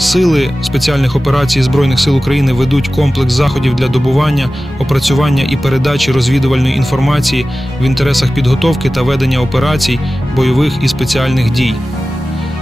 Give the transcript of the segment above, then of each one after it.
Сили спеціальних операцій Збройних сил України ведуть комплекс заходів для добування, опрацювання і передачі розвідувальної інформації в інтересах підготовки та ведення операцій, бойових і спеціальних дій.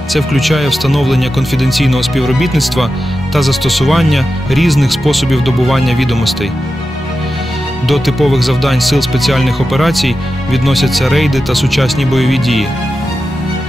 Це включає встановлення конфіденційного співробітництва та застосування різних способів добування відомостей. До типових завдань сил спеціальних операцій відносяться рейди та сучасні бойові дії.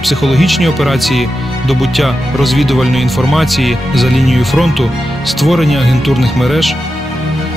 Психологічні операції, добуття розвідувальної інформації за лінією фронту, створення агентурних мереж,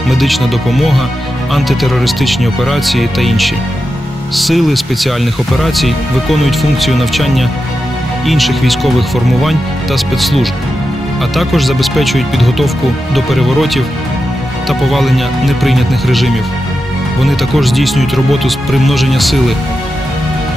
медична допомога, антитерористичні операції та інші. Сили спеціальних операцій виконують функцію навчання інших військових формувань та спецслужб, а також забезпечують підготовку до переворотів та повалення неприйнятних режимів. Вони також здійснюють роботу з примноження сили,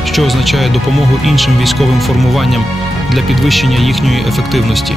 що означає допомогу іншим військовим формуванням для підвищення їхньої ефективності.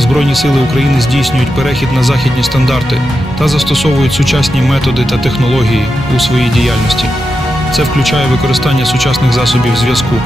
Збройні сили України здійснюють перехід на західні стандарти та застосовують сучасні методи та технології у своїй діяльності. Це включає використання сучасних засобів зв'язку,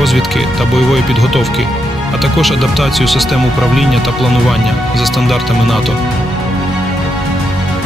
розвідки та бойової підготовки, а також адаптацію систем управління та планування за стандартами НАТО.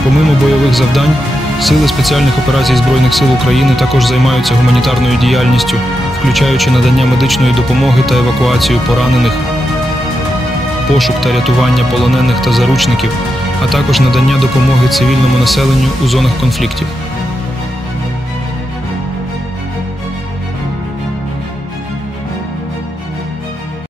Помимо бойових завдань, сили спеціальних операцій Збройних сил України також займаються гуманітарною діяльністю, включаючи надання медичної допомоги та евакуацію поранених, пошук та рятування полонених та заручників, а також надання допомоги цивільному населенню у зонах конфліктів.